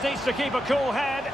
Just needs to keep a cool head.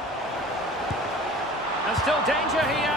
And still danger here.